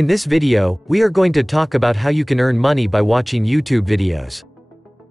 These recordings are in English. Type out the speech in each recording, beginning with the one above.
In this video, we are going to talk about how you can earn money by watching YouTube videos.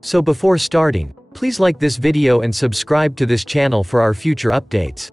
So before starting, please like this video and subscribe to this channel for our future updates.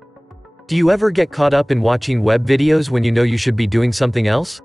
Do you ever get caught up in watching web videos when you know you should be doing something else?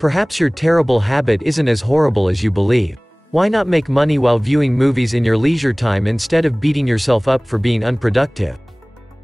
Perhaps your terrible habit isn't as horrible as you believe. Why not make money while viewing movies in your leisure time instead of beating yourself up for being unproductive?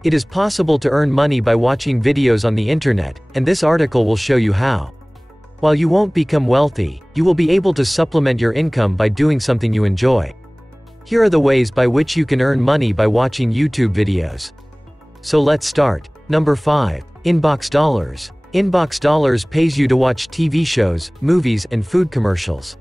It is possible to earn money by watching videos on the internet, and this article will show you how. While you won't become wealthy, you will be able to supplement your income by doing something you enjoy. Here are the ways by which you can earn money by watching YouTube videos. So let's start. Number 5. Inbox Dollars. Inbox Dollars pays you to watch TV shows, movies, and food commercials.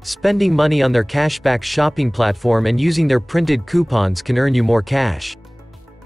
Spending money on their cashback shopping platform and using their printed coupons can earn you more cash.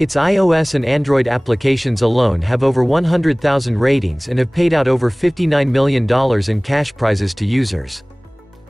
Its iOS and Android applications alone have over 100,000 ratings and have paid out over $59 million in cash prizes to users.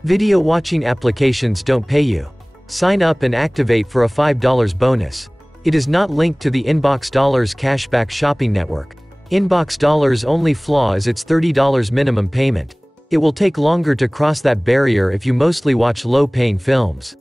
Video watching applications don't pay you. Sign up and activate for a $5 bonus. It is not linked to the Inbox Dollars cashback shopping network. Inbox Dollars only flaw is its $30 minimum payment. It will take longer to cross that barrier if you mostly watch low-paying films.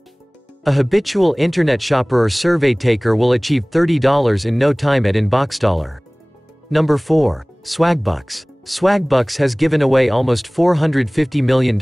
A habitual internet shopper or survey taker will achieve $30 in no time at InboxDollar. Number 4. Swagbucks. Swagbucks has given away almost $450 million.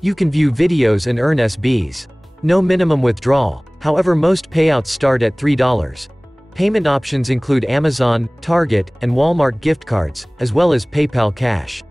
You can view videos and earn SBs. No minimum withdrawal, however most payouts start at $3. Payment options include Amazon, Target, and Walmart gift cards, as well as PayPal Cash.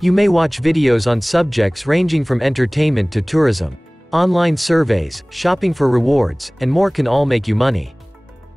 You may watch videos on subjects ranging from entertainment to tourism. Online surveys, shopping for rewards, and more can all make you money.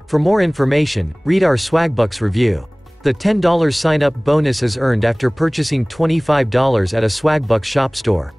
For more information, read our Swagbucks review. The $10 sign-up bonus is earned after purchasing $25 at a Swagbucks shop store.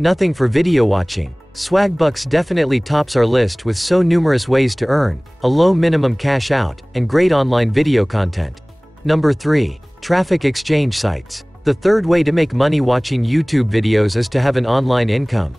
Nothing for video watching. Swagbucks definitely tops our list with so numerous ways to earn, a low minimum cash out, and great online video content. Number 3. Traffic exchange sites. The third way to make money watching YouTube videos is to have an online income.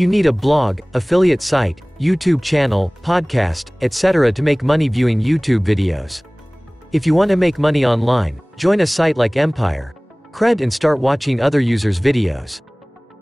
You need a blog, affiliate site, YouTube channel, podcast, etc. to make money viewing YouTube videos. If you want to make money online, join a site like Empire. Cred and start watching other users' videos.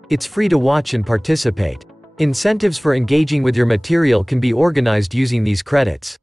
It's free to watch and participate. Incentives for engaging with your material can be organized using these credits.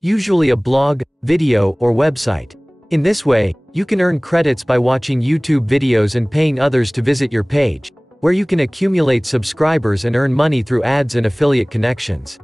Usually a blog, video, or website. In this way, you can earn credits by watching YouTube videos and paying others to visit your page, where you can accumulate subscribers and earn money through ads and affiliate connections.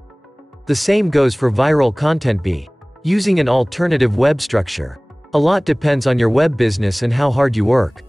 The same goes for ViralContentBee. Using an alternative web structure. A lot depends on your web business and how hard you work.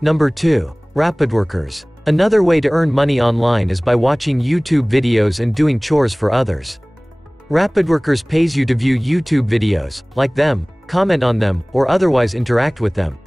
Number 2. Rapidworkers. Another way to earn money online is by watching YouTube videos and doing chores for others. Rapidworkers pays you to view YouTube videos, like them, comment on them, or otherwise interact with them.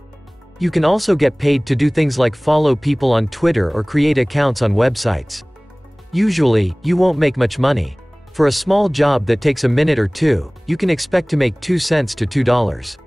You can also get paid to do things like follow people on Twitter or create accounts on websites. Usually, you won't make much money. For a small job that takes a minute or two, you can expect to make 2 cents to $2.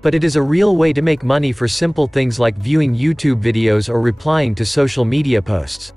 But it is a real way to make money for simple things like viewing YouTube videos or replying to social media posts.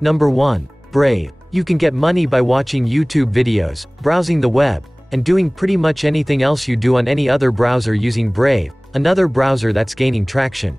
Number 1. Brave. You can get money by watching YouTube videos, browsing the web, and doing pretty much anything else you do on any other browser using Brave, another browser that's gaining traction.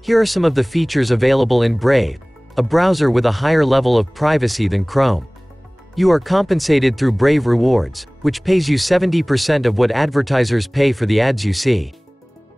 Here are some of the features available in Brave, a browser with a higher level of privacy than Chrome. You are compensated through Brave Rewards, which pays you 70% of what advertisers pay for the ads you see.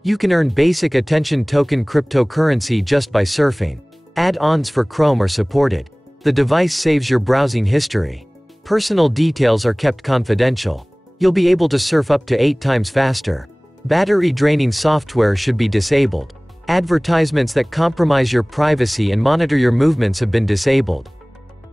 You can earn basic attention token cryptocurrency just by surfing. Add-ons for Chrome are supported. The device saves your browsing history. Personal details are kept confidential. You'll be able to surf up to 8 times faster. Battery draining software should be disabled. Advertisements that compromise your privacy and monitor your movements have been disabled.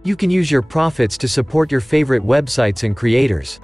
You can use your profits to support your favorite websites and creators.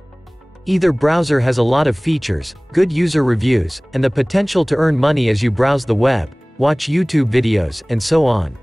Either browser has a lot of features, good user reviews, and the potential to earn money as you browse the web, watch YouTube videos, and so on.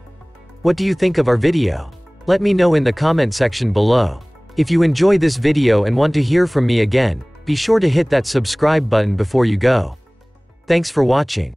What do you think of our video? Let me know in the comment section below. If you enjoy this video and want to hear from me again, be sure to hit that subscribe button before you go. Thanks for watching.